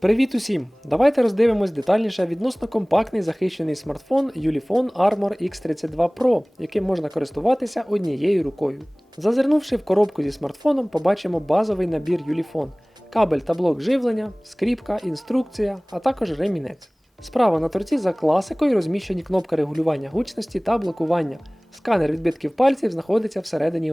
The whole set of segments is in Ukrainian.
Привіт усім! Давайте роздивимось детальніше відносно компактний захищений смартфон Ulefone Armor X32 Pro, яким можна користуватися однією рукою. Зазирнувши в коробку зі смартфоном, побачимо базовий набір Ulefone, кабель та блок живлення, скріпка, інструкція, а також ремінець. Справа на торці за класикою розміщені кнопка регулювання гучності та блокування. Сканер відбитків пальців знаходиться всередині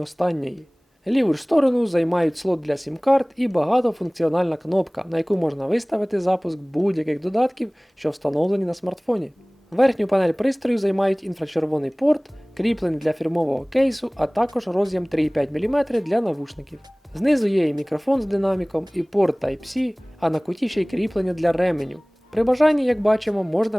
останньої. Ліву ж сторону займають слот для сім-карт і багатофункціональна кнопка, на яку можна виставити запуск будь-яких додатків, що встановлені на смартфоні. Верхню панель пристрою займають інфрачервоний порт, кріплений для фірмового кейсу, а також роз'єм 3,5 мм для навушників. Знизу є і мікрофон з динаміком, і порт Type-C, а на куті ще й кріплення для ременю. При бажанні, як бачимо, можна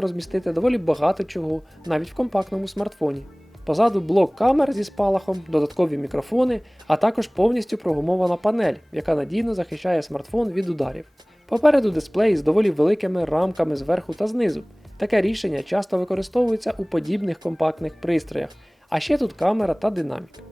розмістити доволі багато чого, навіть в компактному смартфоні. Позаду блок камер зі спалахом, додаткові мікрофони, а також повністю прогумована панель, яка надійно захищає смартфон від ударів. Попереду дисплей з доволі великими рамками зверху та знизу. Таке рішення часто використовується у подібних компактних пристроях, а ще тут камера та динамік.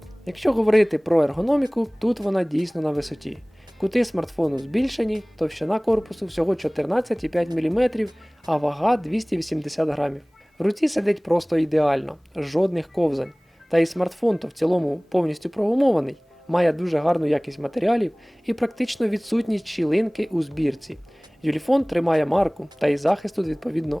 Якщо говорити про ергономіку, тут вона дійсно на висоті. Кути смартфону збільшені, товщина корпусу всього 14,5 мм, а вага 280 грамів. В руці сидить просто ідеально, жодних ковзань. Та і смартфон то в цілому повністю прогумований, має дуже гарну якість матеріалів і практично відсутність щілинки у збірці. Юліфон тримає марку та і захисту відповідно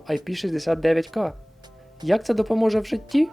IP69K. Як це допоможе в житті?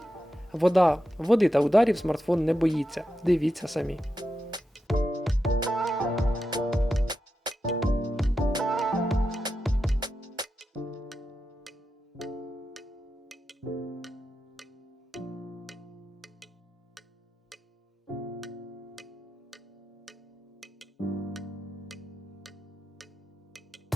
Вода, води та ударів смартфон не боїться. Дивіться самі.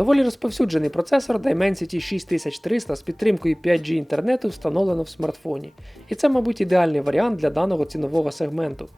Доволі розповсюджений процесор Dimensity 6300 з підтримкою 5G інтернету встановлено в смартфоні, і це, мабуть, ідеальний варіант для даного цінового сегменту.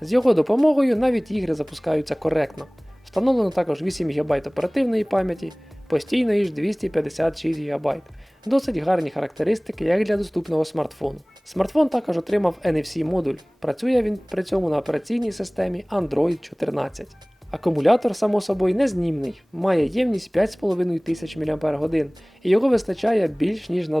З його допомогою навіть ігри запускаються коректно. Встановлено також 8 ГБ оперативної пам'яті, постійної ж 256 ГБ. Досить гарні характеристики, як для доступного смартфону. Смартфон також отримав NFC модуль, працює він при цьому на операційній системі Android 14. Акумулятор, само собою, незнімний, має ємність 5500 мАч і його вистачає більш ніж на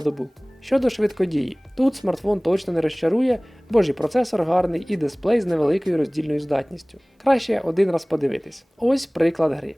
добу. Щодо швидкодії, тут смартфон точно не розчарує, бо ж і процесор гарний і дисплей з невеликою роздільною здатністю. Краще один раз подивитись. Ось приклад гри.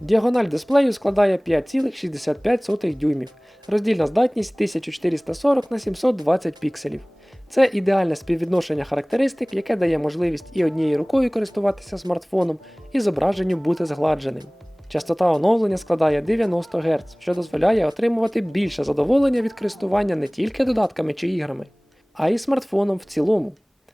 Діагональ дисплею складає 5,65 дюймів, роздільна здатність 1440 на 720 пікселів. Це ідеальне співвідношення характеристик, яке дає можливість і однією рукою користуватися смартфоном, і зображенню бути згладженим. Частота оновлення складає 90 Гц, що дозволяє отримувати більше задоволення від користування не тільки додатками чи іграми, а й смартфоном в цілому.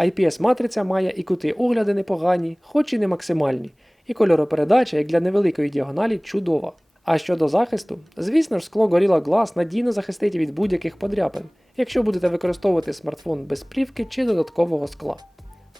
IPS-матриця має і кути огляди непогані, хоч і не максимальні, і кольоропередача, як для невеликої діагоналі, чудова. А щодо захисту, звісно ж, скло Gorilla Glass надійно захистить від будь-яких подряпин, якщо будете використовувати смартфон без плівки чи додаткового скла.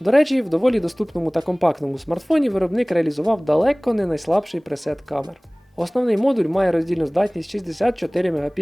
До речі, в доволі доступному та компактному смартфоні виробник реалізував далеко не найслабший пресет камер. Основний модуль має роздільну здатність 64 Мп,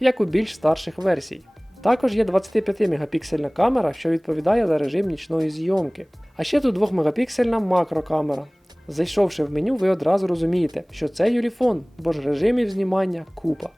як у більш старших версій. Також є 25 мегапіксельна камера, що відповідає за режим нічної зйомки. А ще тут 2 мегапіксельна макрокамера. Зайшовши в меню, ви одразу розумієте, що це юліфон, бо ж режимів знімання купа.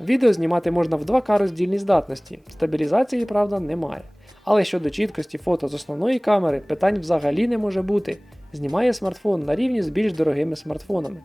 Відео знімати можна в 2К роздільній здатності, стабілізації, правда, немає. Але щодо чіткості фото з основної камери, питань взагалі не може бути. Знімає смартфон на рівні з більш дорогими смартфонами.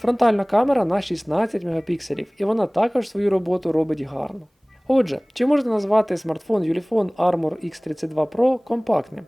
Фронтальна камера на 16 Мп, і вона також свою роботу робить гарно. Отже, чи можна назвати смартфон Ulefone Armor X32 Pro компактним?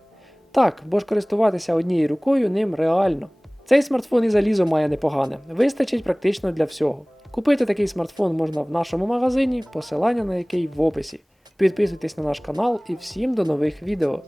Так, бо ж користуватися однією рукою ним реально. Цей смартфон і залізо має непогане, вистачить практично для всього. Купити такий смартфон можна в нашому магазині, посилання на який в описі. Підписуйтесь на наш канал і всім до нових відео.